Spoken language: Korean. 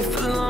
life alone